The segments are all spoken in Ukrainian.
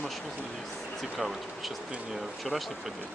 саме що цікавить в частині вчорашніх подій?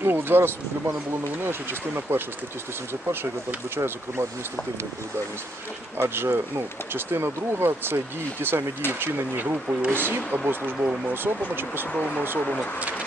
Ну, зараз для мене було новиною, що частина перша статті 171, яка передбачає, зокрема, адміністративну відповідальність. Адже ну, частина друга це дії, ті самі дії, вчинені групою осіб або службовими особами чи посадовими особами,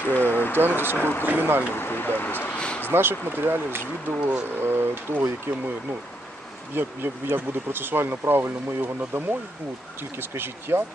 е, тягнуть собою кримінальну відповідальність. З наших матеріалів, з відео е, того, яке ми, ну, як, як, як буде процесуально правильно, ми його надамо, ну, тільки скажіть як.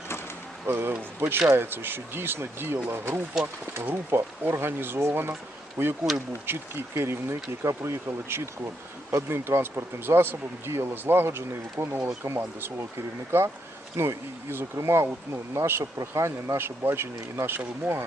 Е, вбачається, що дійсно діяла група, група організована, у якої був чіткий керівник, яка приїхала чітко одним транспортним засобом, діяла злагоджено і виконувала команди свого керівника. Ну і, і зокрема, от, ну, наше прохання, наше бачення і наша вимога,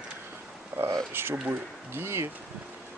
е, щоб дії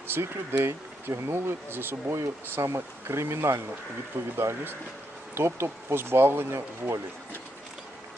цих людей тягнули за собою саме кримінальну відповідальність, тобто позбавлення волі.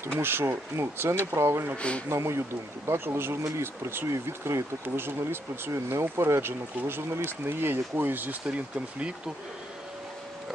Тому що ну, це неправильно, коли, на мою думку. Да? Коли журналіст працює відкрито, коли журналіст працює неупереджено, коли журналіст не є якоюсь зі сторін конфлікту,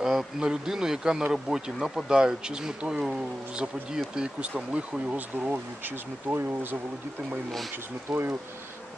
е, на людину, яка на роботі нападає, чи з метою заподіяти якусь там лихо його здоров'ю, чи з метою заволодіти майном, чи з метою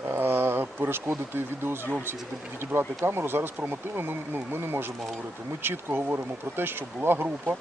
е, перешкодити відеозйомці, відібрати камеру. Зараз про мотиви ми, ну, ми не можемо говорити. Ми чітко говоримо про те, що була група,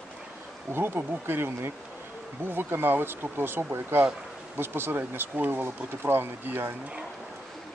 у групи був керівник, був виконавець, тобто особа, яка безпосередньо скоювала протиправне діяння.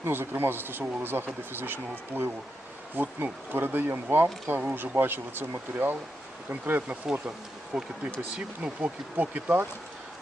Ну, зокрема, застосовували заходи фізичного впливу. От, ну, передаємо вам, та ви вже бачили це матеріали. Конкретне фото поки тих осіб, ну поки, поки так.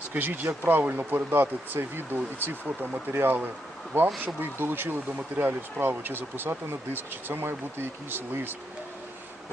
Скажіть, як правильно передати це відео і ці фотоматеріали вам, щоб їх долучили до матеріалів справи, чи записати на диск, чи це має бути якийсь лист.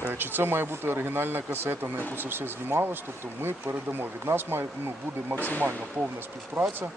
Е, Чи це має бути оригінальна касета, на яку це все знімалось? Тобто ми передамо. Від нас має ну, буде максимально повна співпраця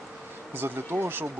задля того, щоб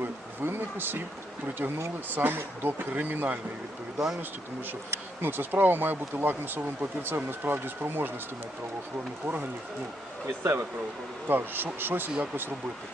винних осіб притягнули саме до кримінальної відповідальності, тому що ну, ця справа має бути лакмусовим папірцем насправді спроможності навіть правоохоронних органів. Ну, Місцеве правоохоронне. так, що- щось і якось робити.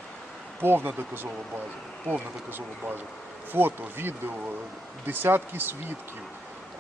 Повна доказова база, повна доказова база. Фото, відео, десятки свідків.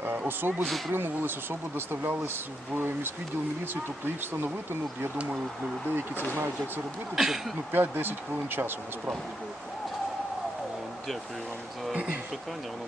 Е, Особи затримувались, особи доставлялись в міськвідділ міліції, тобто їх встановити, ну, я думаю, для людей, які це знають, як це робити, це ну, 5-10 хвилин часу насправді. Е, Дякую вам за питання. Воно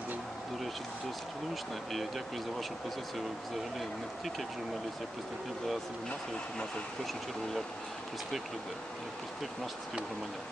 до речі, досить влучне. І дякую за вашу позицію взагалі не тільки як журналіст, як представник засобів масової інформації, а в першу чергу як простих людей, як простих наших співгромадян.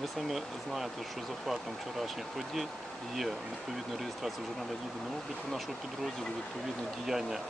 Ви самі знаєте, що за фактом вчорашніх подій є відповідна реєстрація в журналі «Люди на обліку нашого підрозділу, відповідно діяння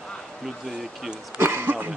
людей, які спричиняли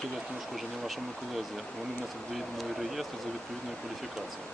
тілесне ушкодження вашому колезі, вони внесли до єдиного реєстру за відповідною кваліфікацією.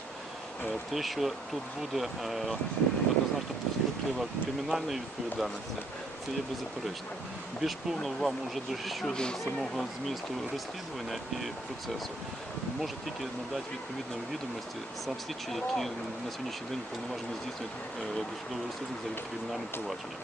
Е, Те, що тут буде е, однозначно перспектива кримінальної відповідальності, це є беззаперечно. Більш повно вам уже до щодо самого змісту розслідування і процесу може тільки надати відповідно відомості сам слідчий, які на сьогоднішній день повноважено здійснюють е, досудове розслідування за кримінальним провадженням.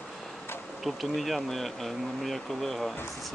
Тобто не я, не, е, моя колега з,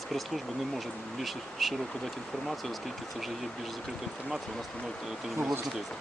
з прес-служби не може більш широко дати інформацію, оскільки це вже є більш закрита інформація, вона становить е, таємницю власне, слідства.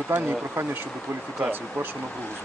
Питання і Е, прохання щодо кваліфікації, першу на другу. Е,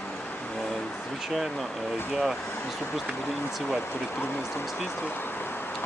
Звичайно, е, я особисто буду ініціювати перед керівництвом слідства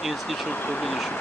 і слідчого управління, що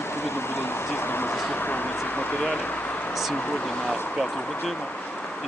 відповідно буде здійснено заслуховування цих матеріалів сьогодні на п'яту годину.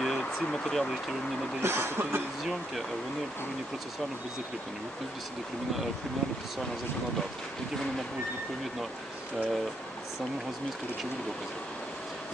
І ці матеріали, які ви мені надаєте фотозйомки, е, вони повинні процесуально бути закріплені в відповідності до криміна- кримінального процесуального законодавства. Тоді вони набудуть відповідно е, самого змісту речових доказів.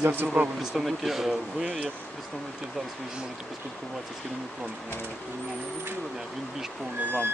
Як це зробили представники, е, ви як представники зараз ви зможете поспілкуватися з керівником е, кримінального відділення. Він більш повно вам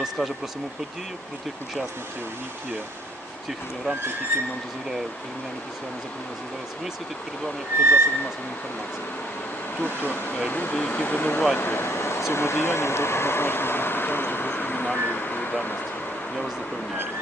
розкаже про саму подію, про тих учасників, які в тих рамках, які нам дозволяє кримінальне процесуальне законодавство висвітить перед вами про засоби масової інформації. Тобто е, люди, які винуваті в цьому діянні, будуть однозначно притягнуті до кримінальної відповідальності. Я вас запевняю.